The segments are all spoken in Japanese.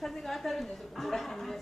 風が当たるんですよここら辺で。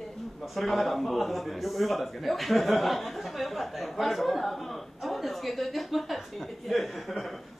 でまあそれがなんかまあよよかったですけどねよかったです私もよかったよ。あそうなの自分でつけといてもらっていいですよ。で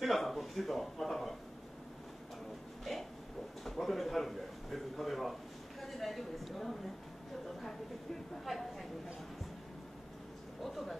瀬川さんこうきちっと頭あのえ？まとめてはるんで別に風は。風大丈夫ですよ、ちょっとかけてくれるかはいはい音が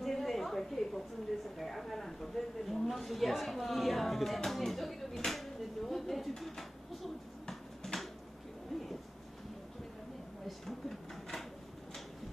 全然これ稽古積んでさかい上がらんと全然。いやいやでもねドキドキしてるんですよで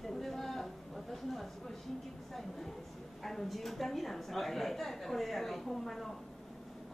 これは私のはすごい神経臭いのですよ。あの地歌になるさかいあねこれあのほんまの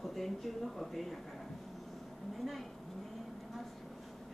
古典中の古典やから寝ない。寝寝ます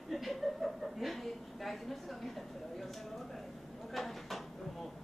え大事な人が見たら良さが分からない分からないと思う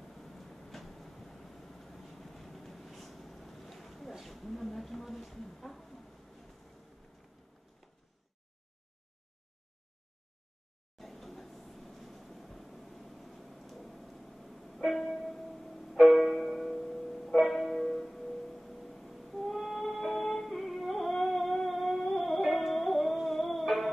今泣き戻してあ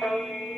Thank you.